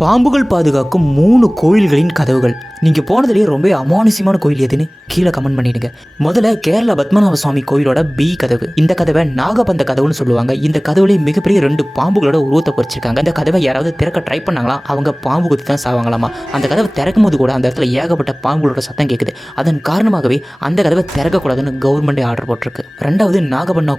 பாம்புகள் பாதுகாக்கும் மூணு கோயில்களின் கதவுகள். நீங்கள் போனதுலேயே ரொம்ப அமானுஷ்யமான கோயில் எதுன்னு கீழே கமெண்ட் பண்ணிடுங்க. முதல்ல கேரள பத்மநாப சுவாமி கோயிலோட பி கதவு. இந்த கதவை நாகபந்த கதவுன்னு சொல்லுவாங்க. இந்த கதவுலேயே மிகப்பெரிய ரெண்டு பாம்புகளோட உருவத்தை பொறிச்சிருக்காங்க. இந்த கதவை யாராவது திறக்க ட்ரை பண்ணாங்களா? அவங்க பாம்பு குத்தி தான் சாவாங்களாமா? அந்த கதவை திறக்கும் போது கூட அந்த இடத்துல ஏகப்பட்ட பாம்புகளோட சத்தம் கேட்குது அதன் காரணமாகவே அந்த கதவை திறக்கக்கூடாதுன்னு கவர்மெண்டே ஆர்டர் போட்டிருக்கு. ரெண்டாவது நாகபண்ணா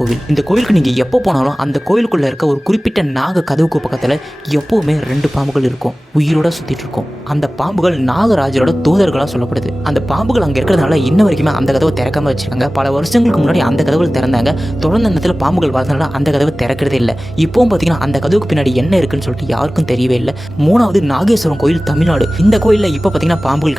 கோவில். இந்த கோயிலுக்கு நீங்கள் எப்போ போனாலும் அந்த கோயிலுக்குள்ளே இருக்க ஒரு குறிப்பிட்ட நாக கதவுக்கு பக்கத்தில் எப்போவுமே ரெண்டு பாம்புகள் இருக்கும். உயிரோட சுற்றிட்டு இருக்கும். அந்த பாம்புகள் நாகராஜரோட தூதர்களாக சொல்லப்படுது. அந்த பாம்புகள் அங்கே இருக்கிறதுனால இன்ன வரைக்குமே அந்த கதவை திறக்காம வச்சிருக்காங்க. பல வருஷங்களுக்கு முன்னாடி அந்த கதவுகள் திறந்தாங்க. தொடர்ந்து அந்த இடத்துல பாம்புகள் வளர்ந்தனால அந்த கதவை திறக்கிறதே இல்லை. இப்போவும் பார்த்தீங்கன்னா அந்த கதவுக்கு பின்னாடி என்ன இருக்குன்னு சொல்லிட்டு யாருக்கும் தெரியவே இல்லை. மூணாவது நாகேஸ்வரம் கோயில் தமிழ்நாடு. இந்த கோயிலில் இப்போ பார்த்தீங்கன்னா பாம்புகள்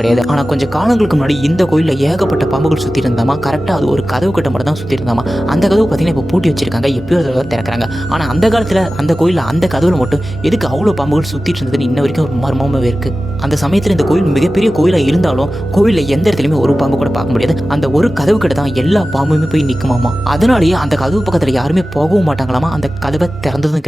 கிடையாது. ஆனால் கொஞ்சம் காலங்களுக்கு முன்னாடி இந்த கோயிலில் ஏகப்பட்ட பாம்புகள் சுற்றி இருந்தாமா? கரெக்டாக அது ஒரு கதவு கிட்ட மட்டும் தான் சுற்றி இருந்தாமா? அந்த கதவு பார்த்தீங்கன்னா இப்போ பூட்டி வச்சிருக்காங்க. எப்பயோ திறக்கிறாங்க. ஆனால் அந்த காலத்தில் அந்த கோயிலில் அந்த கதவுல மட்டும் எதுக்கு அவ்வளோ பாம்புகள் சுற்றிட்டு இருந்ததுன்னு இன்ன வரைக்கும் ஒரு மர்மமாகவே இருக்குது அந்த சமயத்தில் இந்த கோயில் மிகப்பெரிய கோயிலாக இருந்தாலும் கோயிலில் எந்த இடத்துலையுமே ஒரு பாம்பு கூட பார்க்க முடியாது. அந்த ஒரு கதவு கிட்ட தான் எல்லா பாம்புமே போய் நிற்குமாமா அதனாலேயே அந்த கதவு பக்கத்தில் யாருமே போகவும் மாட்டாங்களாமா. அந்த கதவை திறந்ததும்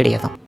கிடையாது